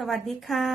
สวัสดีค่ะ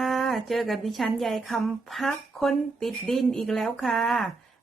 เจอกับดิฉันยายคำพักคนติดดินอีกแล้วค่ะ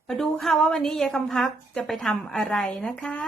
มาดูค่ะว่าวันนี้ยายคำพักจะไปทำอะไรนะคะ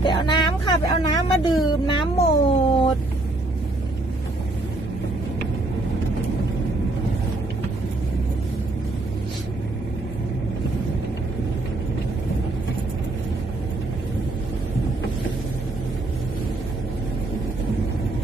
ไปเอาน้ำค่ะ ไปเอาน้ำมาดื่มน้ำหมด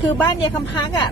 คือบ้านยายคำพักอะ่ะ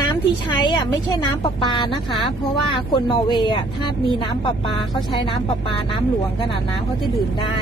น้ำที่ใช้อะไม่ใช่น้ำประปานะคะ เพราะว่าคนนอร์เวย์อะถ้ามีน้ำประปาเขาใช้น้ำประปาน้ำหลวงขนาดน้ำเขาจะดื่มได้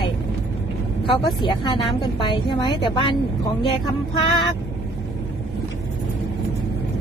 เขาก็เสียค่าน้ำกันไปใช่ไหมแต่บ้านของยายคำพัก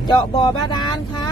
เจาะบ่อบาดาลค่ะ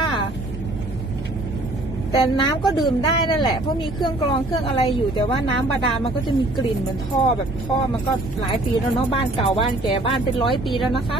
แต่น้ำก็ดื่มได้นั่นแหละเพราะมีเครื่องกรองเครื่องอะไรอยู่ แต่ว่าน้ำบาดาลมันก็จะมีกลิ่นเหมือนท่อแบบท่อมันก็หลายปีแล้วเนาะบ้านเก่าบ้านแก่บ้านเป็นร้อยปีแล้วนะคะ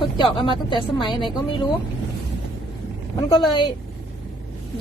เขาเจาะกันมาตั้งแต่สมัยไหนก็ไม่รู้ มันก็เลย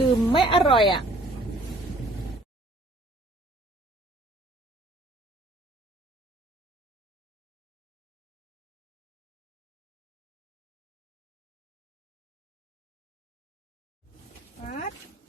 ดื่มไม่อร่อยอะ่ะ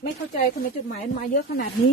ไม่เข้าใจคนในจดหมายมันมาเยอะขนาดนี้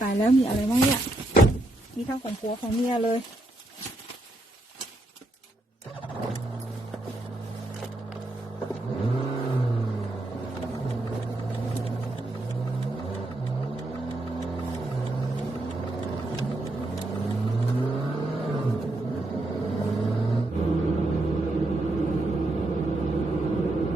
ตายแล้วมีอะไรบ้างเนี่ย มีทั้งของผัวของเมียเลย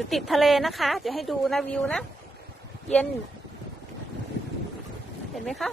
อยู่ติดทะเลนะคะ จะให้ดูนะวิวนะ เย็น เห็นไหมคะ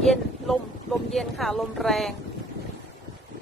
เย็นลมลมเย็นค่ะ ลมแรง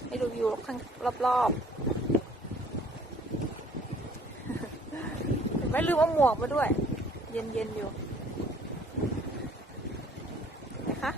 ให้ดูวิวข้างรอบๆเห็นไหมลืมเอาหมวกมาด้วย เย็นเย็นๆอยู่นะคะ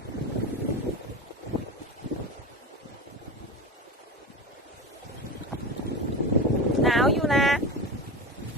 หนาวอยู่นะ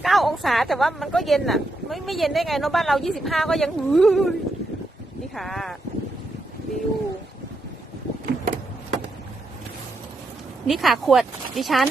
เก้าองศาแต่ว่ามันก็เย็นอะ ไม่ไม่เย็นได้ไงเนอะบ้านเรายี่สิบห้าก็ยังนี่ค่ะวิวนี่ค่ะขวดดิฉัน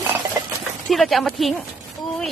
ที่เราจะเอามาทิ้ง อุ้ย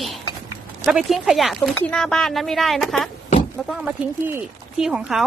เราไปทิ้งขยะตรงที่หน้าบ้านนั้นไม่ได้นะคะเราต้องเอามาทิ้งที่ที่ของเขา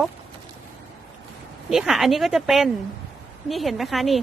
นี่ค่ะ อันนี้ก็จะเป็น นี่เห็นไหมคะนี่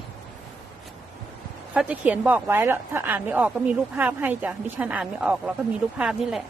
เขาจะเขียนบอกไว้แล้ว ถ้าอ่านไม่ออกก็มีรูปภาพให้จ้ะดิฉันอ่านไม่ออกเราก็มีรูปภาพนี่แหละ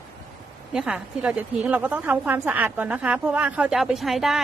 เนี่ยค่ะ ที่เราจะทิ้งเราก็ต้องทำความสะอาดก่อนนะคะ เพราะว่าเขาจะเอาไปใช้ได้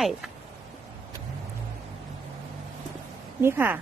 นี่ค่ะ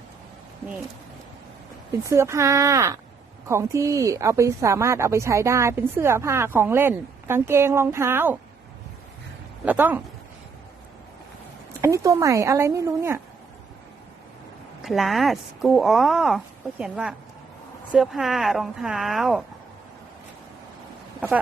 นี่ เป็นเสื้อผ้าของที่เอาไปสามารถเอาไปใช้ได้เป็นเสื้อผ้าของเล่น กางเกงรองเท้า เราต้อง อันนี้ตัวใหม่อะไรไม่รู้เนี่ย คลาสกูอ๋อก็เขียนว่าเสื้อผ้ารองเท้า แล้วก็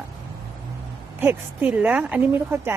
เท็กซ์ติลแล้ว อันนี้ไม่รู้เข้าใจ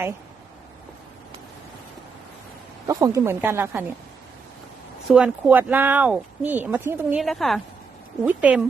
ก็คงจะเหมือนกันแล้วค่ะเนี่ย ส่วนขวดเหล้านี่มาทิ้งตรงนี้แล้วค่ะ อุ้ยเต็ม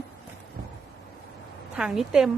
ถังนี้เต็ม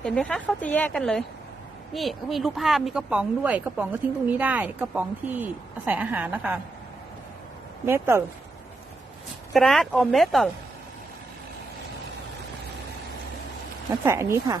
เห็นไหมคะเขาจะแยกกันเลย นี่มีรูปภาพมีกระป๋องด้วย กระป๋องก็ทิ้งตรงนี้ได้ กระป๋องที่ใส่อาหารนะคะ เมทัลกราดออมเมทัลแล้วใส่อันนี้ค่ะ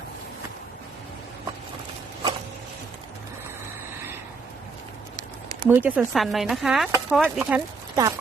มือจะสั่นๆหน่อยนะคะ เพราะว่าดิฉันจับ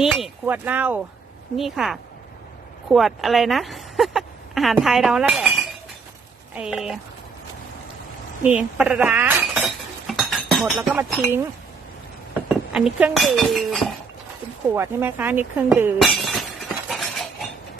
นี่ขวดเหล้า นี่ค่ะ ขวดอะไรนะ อาหารไทยเราแล้วแหละไอ้นี่ปลาร้าหมดแล้วก็มาทิ้ง อันนี้เครื่องดื่มเป็นขวดใช่ไหมคะนี่เครื่องดื่ม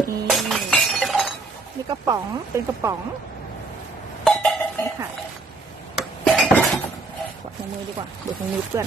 นี่นี่กระป๋องเป็นกระป๋องนี่ค่ะกวดในมือดีกว่าเดี๋ยวของมือเปื้อน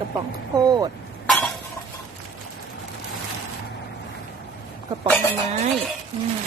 กระป๋องข้าวโพดกระป๋องไม้อืม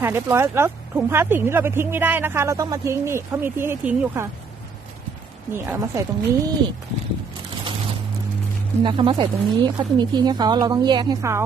ค่ะ เรียบร้อยแล้วถุงพลาสติกนี่เราไปทิ้งไม่ได้นะคะ เราต้องมาทิ้งนี่เขามีที่ให้ทิ้งอยู่ค่ะ นี่เอามาใส่ตรงนี้นะคะมาใส่ตรงนี้เขาจะมีที่ให้เขาเราต้องแยกให้เขา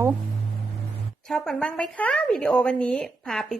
ชอบกันบ้างไหมคะวิดีโอวันนี้พาไป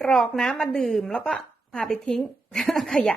กรอกน้ำมาดื่ม แล้วก็พาไปทิ้งขยะ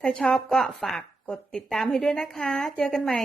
ถ้าชอบก็ฝากกดติดตามให้ด้วยนะคะ เจอกันใหม่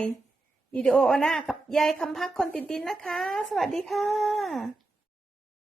วิดีโอหน้ากับยายคำพักคนติดดินนะคะ สวัสดีค่ะ